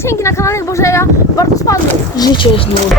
zasięgi na kanale, bo że ja bardzo spadłem. Życie jest nudne.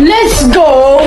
Let's go!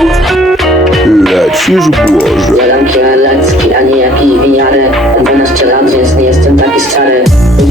Lecisz Błoże. Jadam kielecki, a nie jakiś winiary 12 lat, więc nie jestem taki stary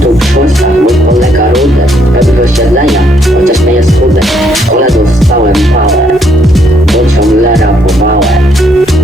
Tu przyszłościach mój kolega rudy Robi osiedlenia, chociaż nie jest chudy Kolegów stałem pałę Bo ciągle rapowałe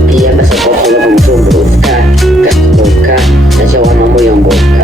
Piję bezalkoholową żubrówkę Kastówkę Zadziała na moją główkę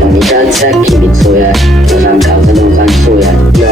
Na widelce kibicuję Koleżanka ze mną tańcuje. Yo,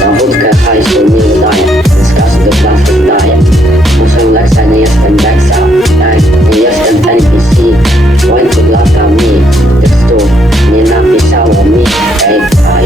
na wódkę hajsu nie udaje. Więc każdy klasy zdaje Muszę leksa, nie jestem Ej, nie jestem NPC Łańcuch lata mi. Tekstów nie napisało mi. Ej, aj.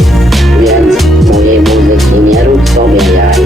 Więc mojej muzyki nie rób sobie jaj.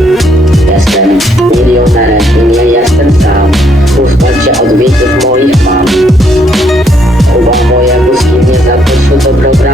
Jestem milionerem i nie jestem sam. Wsparcie od widzów moich mam. Kuba moje guski mnie zaprosił do programu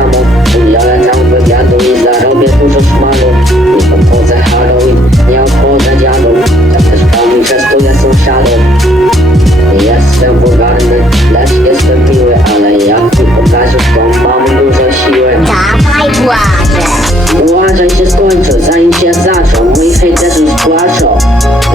się zaczął. Moi hejterzy już płaczą.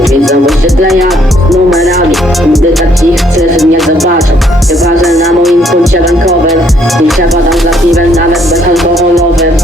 Widzą wyświetlenia z numerami. Gdy takich chcesz mnie zobaczą Chyba, że na moim koncie bankowym. Nie trzeba tam za piwem, nawet bezalkoholowym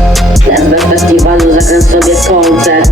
Nazwę festiwalu, zagram sobie koncert.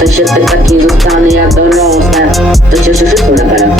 To się pyta, kim zostanę, jak dorosnę To cieszy wszystko na pewno.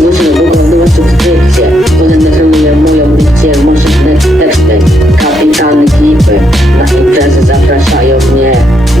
Muszę długo była subskrypcję. Studenty trenuję moją dykcję Mążczyzny teksty. Kapitalne klipy Na imprezy zapraszają mnie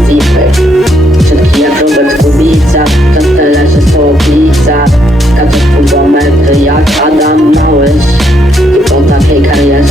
Vipy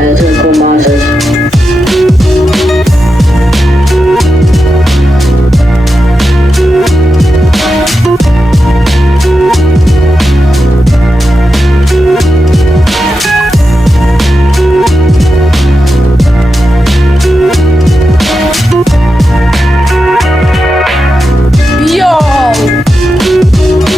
karierze tylko marzysz!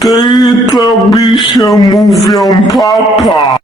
Te tobie się mówią papa.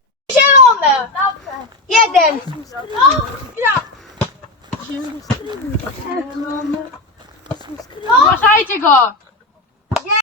Jeden! Zgłaszajcie go!